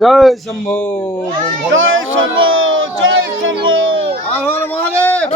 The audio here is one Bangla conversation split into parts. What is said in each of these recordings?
জয় শম্ভু। জয় শম্ভু জয় শম্ভু। আহর মহাদেব।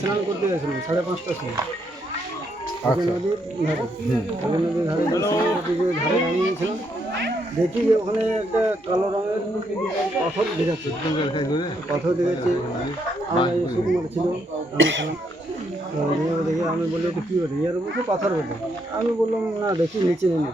স্নান করতে গেছিলাম সাড়ে পাঁচটার সময় নদীর ধারে নদীর ধারে যে স্নান করতে গিয়ে ধারে দাঁড়িয়েছিলাম দেখি ওখানে একটা কালো রঙের পাথর দেখাচ্ছে। পাথর দেখেছি আমার ছিল আমি দেখে আমি বললি তো কী বলি ইয়ার উপরে পাথর বেটে। আমি বললাম না দেখি নিচে নেমে।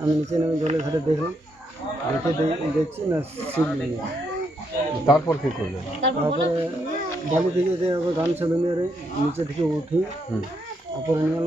আমি নিচে নেমে জলের ধারে দেখলাম। দেখে দেখছি না শিবলিঙ্গ তারপর কি করলেন? তারপরে বালি থেকে যে গামছা বেঁধে রে নিচে থেকে উঠি ওপরে নিয়ে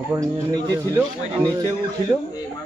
ওপরে নিয়ে নিচে ছিল নিচে ও ছিল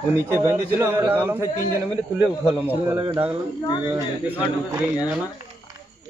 ও নিচে বেঁধে ছিল আমরা গামছায় তিনজনে মিলে তুলে উঠালাম ছেলেবেলাকে ডাকলাম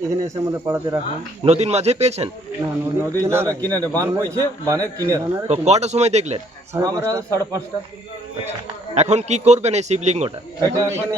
এখানে এসে আমাদের পাড়াতে রাখলাম। নদীর মাঝে পেয়েছেন? না নদী নদীর কিনারে। বান বইছে বানের কিনারে। তো কটার সময় দেখলেন? আমরা সাড়ে পাঁচটা। এখন কি করবেন এই শিবলিঙ্গটা? এটা এখন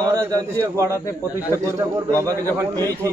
আমরা যাচ্ছি পাড়াতে প্রতিষ্ঠা করব বাবাকে যখন পেয়েছি।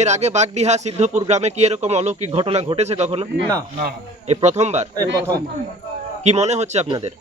এর আগে বাগডিহা সিদ্ধপুর গ্রামে কি এরকম অলৌকিক ঘটনা ঘটেছে কখনো? না না। এই প্রথমবার? কি মনে হচ্ছে আপনাদের?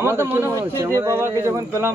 আমাদের মনে হচ্ছে যে বাবাকে যখন পেলাম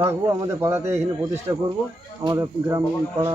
রাখব আমাদের পাড়াতে এখানে প্রতিষ্ঠা করব আমাদের গ্রাম পাড়া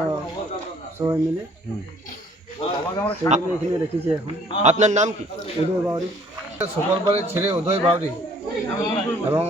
সবাই মিলে। এখানে রেখেছি এখন। আপনার নাম কি? উদয় বাউরি। শুক্রবারের ছেলে উদয় বাউরি। এবং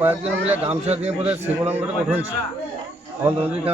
কয়েকজন মিলে গামছা দিয়ে বলে শিবলঙ্গটা উঠনছে আমাদের নদীর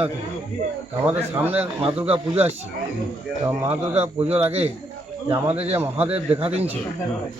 আমাদের সামনে মা দুর্গা পুজো আসছে। তো মা দুর্গা পুজোর আগে যে আমাদের যে মহাদেব দেখা দিচ্ছে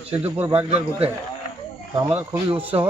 সিদ্ধপুর বাগদের বুকে, তো আমাদের খুবই উৎসাহ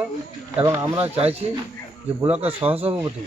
এবং আমরা চাইছি যে ব্লকের সহসভাপতি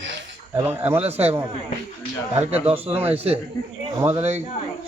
এবং এমএলএ সাহেব আমাদের, কালকে দশটার সময় এসে আমাদের এই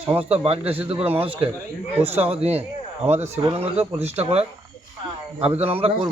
সমস্ত বাগদা সিদ্ধপুরের মানুষকে উৎসাহ দিয়ে আমাদের শিবলিঙ্গকে প্রতিষ্ঠা করার আবেদন আমরা করব।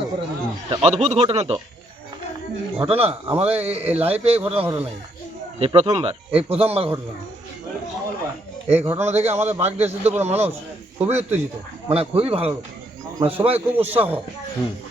তা অদ্ভুত ঘটনা তো। ঘটনা? আমাদের এই- এই লাইফে এই ঘটনা ঘটে নাই। এই প্রথমবার? এই প্রথমবার ঘটনা। এই ঘটনা থেকে আমাদের বাগদা সিদ্ধপুরের মানুষ খুবই উত্তেজিত। মানে খুবই ভালো মানে সবাই খুব উৎসাহ।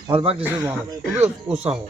আমাদের বাগদা সিদ্ধপুর মানুষ খুবই উৎসাহ।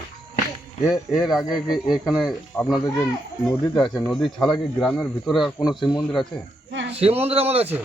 এ- এর আগে কি এখানে আপনাদের যে নদীতে আছে নদী ছাড়া কি গ্রামের ভিতরে আর কোনো শিব মন্দির আছে? শিব মন্দির আমাদের আছে।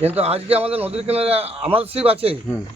কিন্তু আজকে আমাদের নদীর কিনারে আমার শিব আছে।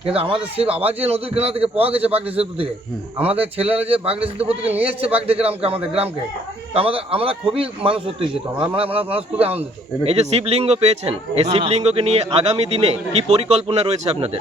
কিন্তু আমাদের শিব আবার যে নদীর কিনারা থেকে পাওয়া গেছে বাগডি সিদ্ধপুর থেকে আমাদের ছেলেরা যে বাগডি সিদ্ধপুর থেকে নিয়ে এসছে বাগডি গ্রামকে আমাদের গ্রামকে তো আমাদের আমরা খুবই মানুষ উত্তেজিত আমরা মানে মানে মানুষ খুবই আনন্দিত। এই যে শিবলিঙ্গ পেয়েছেন এই শিবলিঙ্গকে নিয়ে আগামী দিনে কি পরিকল্পনা রয়েছে আপনাদের?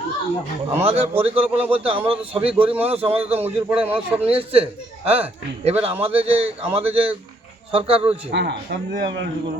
আমাদের পরিকল্পনা বলতে আমরা তো সবই গরিব মানুষ আমাদের তো মজুর পড়ার মানুষ সব নিয়ে এসছে হ্যাঁ? এবার আমাদের যে আমাদের যে সরকার রয়েছে।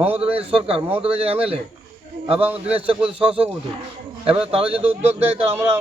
মমতা ব্যানার্জি সরকার মমতা ব্যানার্জি এমএলএ এবং দীনেশ চক্রবর্তী সহসভাপতি। এবার তারা যদি উদ্যোগ দেয় তাহলে আমরা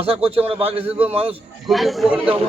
আশা করছি আমরা বাঘ শিল্পের মানুষ খুবই উপকৃত হব।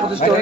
প্রতিষ্ঠা।